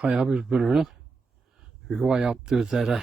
Kaya bülbülünün yuva yaptığı zere.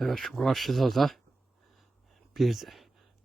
Evet şu karşıda da bir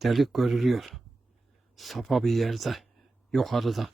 delik görülüyor. Sapa bir yerde. Yukarıda.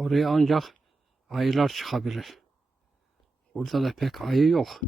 Oraya ancak ayılar çıkabilir. Burada da pek ayı yok.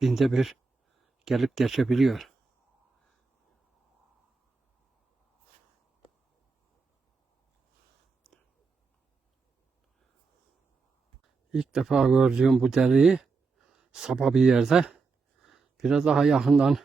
Binde bir gelip geçebiliyor. İlk defa gördüğüm bu deliği sapa bir yerde biraz daha yakından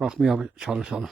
bakmaya çalışalım.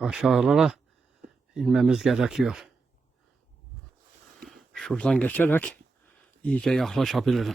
Aşağılara inmemiz gerekiyor. Şuradan geçerek iyice yaklaşabilirim.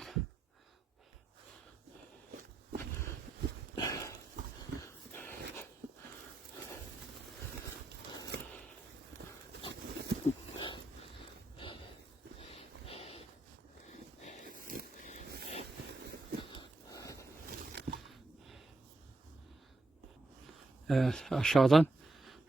Evet, aşağıdan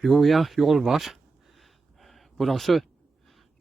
yuvaya yol var. Burası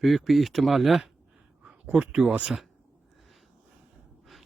büyük bir ihtimalle kurt yuvası.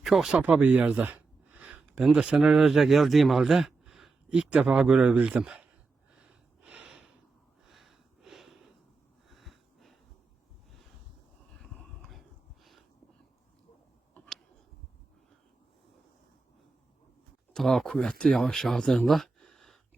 Çok sapa bir yerde. Ben de senelerce geldiğim halde ilk defa görebildim. Daha kuvvetli yağış yağdığında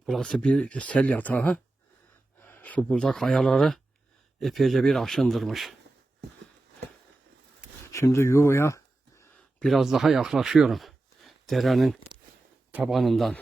burası bir sel yatağı. Su burada kayaları epeyce bir aşındırmış. Şimdi yuvaya biraz daha yaklaşıyorum. Derenin tabanından.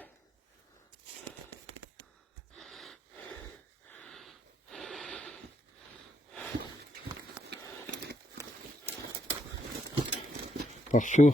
Bak su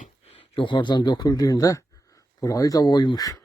yukarıdan döküldüğünde burayı da oymuş.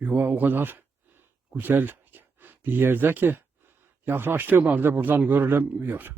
Yuva o kadar güzel bir yerde ki yaklaştığım halde buradan görülemiyor.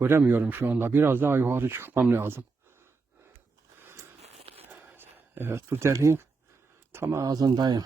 Göremiyorum şu anda. Biraz daha yukarı çıkmam lazım. Evet bu deliğin tam ağzındayım.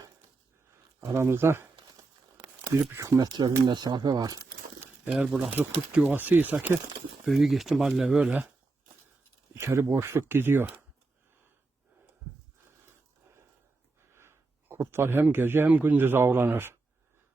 Aramızda bir buçuk metre bir mesafe var. Eğer burası kurt yuvasıysa ki büyük ihtimalle öyle. İçeri boşluk gidiyor. Kurtlar hem gece hem gündüz avlanır.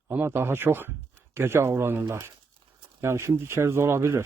Ama daha çok gece avlanırlar. Yani şimdi içeride olabilir.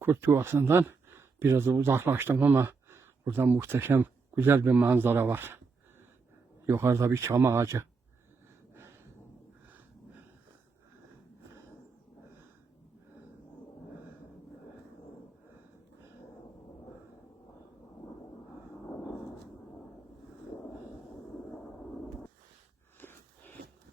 Kurt yuvasından biraz uzaklaştım ama burada muhteşem güzel bir manzara var. Yukarıda bir çam ağacı.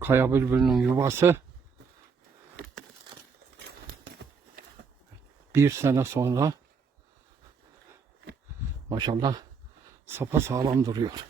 Kaya bülbülünün yuvası bir sene sonra maşallah sapa sağlam duruyor.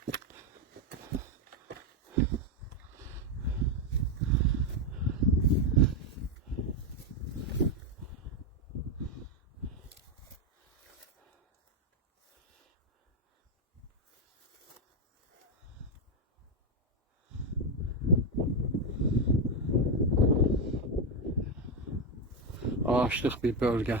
Ağaçlık bir bölge.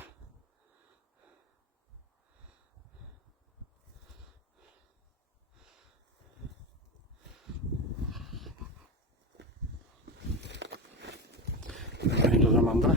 Aynı zamanda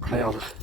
kayalık.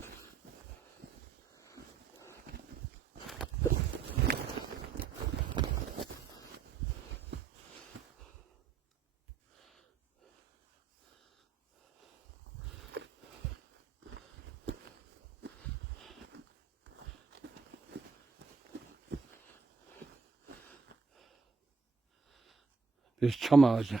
Bir çam ağacı.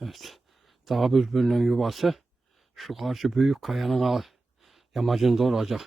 Evet. Dağ bülbülünün yuvası şu karşı büyük kayanın yamacında olacak.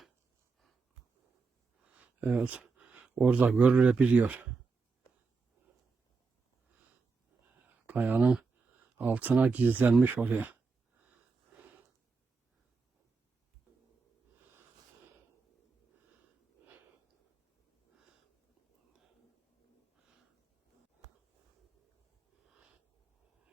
Evet. Orada görülebiliyor. Kayanın altına gizlenmiş oraya.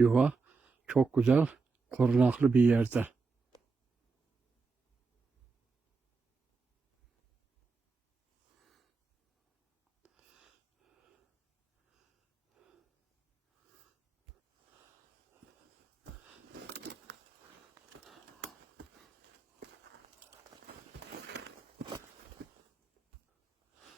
Yuva çok güzel, korunaklı bir yerde.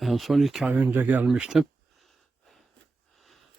En son iki ay önce gelmiştim.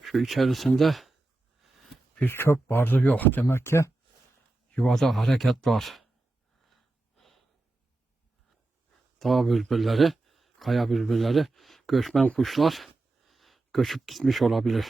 Şu içerisinde bir çöp vardı yok. Demek ki yuvada hareket var. Dağ bülbülleri, kaya bülbülleri, göçmen kuşlar göçüp gitmiş olabilir.